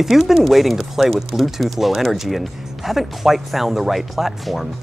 If you've been waiting to play with Bluetooth Low Energy and haven't quite found the right platform,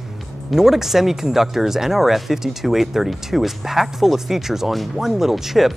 Nordic Semiconductor's NRF52832 is packed full of features on one little chip,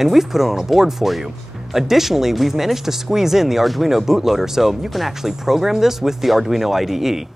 and we've put it on a board for you. Additionally, we've managed to squeeze in the Arduino bootloader so you can actually program this with the Arduino IDE.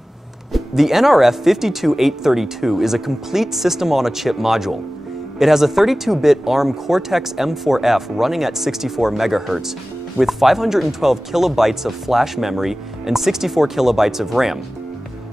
The NRF52832 is a complete system-on-a-chip module. It has a 32-bit ARM Cortex-M4F running at 64 MHz with 512 kilobytes of flash memory and 64 kilobytes of RAM.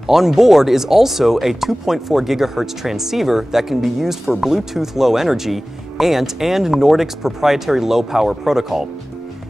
On board is also a 2.4 GHz transceiver that can be used for Bluetooth Low Energy ANT and Nordic's proprietary low power protocol.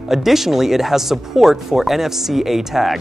Additionally, it has support for NFC A tag.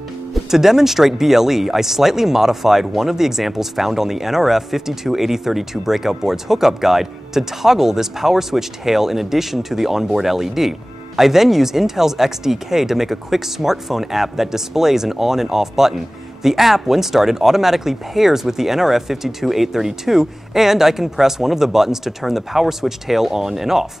To demonstrate BLE, I slightly modified one of the examples found on the NRF 52832 breakout board's hookup guide to toggle this power switch tail in addition to the onboard LED. I then use Intel's XDK to make a quick smartphone app that displays an on and off button. The app, when started, automatically pairs with the NRF 52832, and I can press one of the buttons to turn the power switch tail on and off.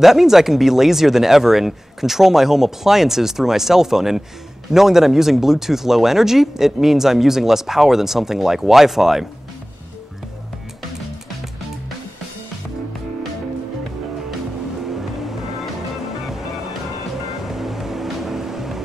That means I can be lazier than ever and control my home appliances through my cell phone. And knowing that I'm using Bluetooth low energy, it means I'm using less power than something like Wi-Fi.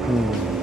Hmm.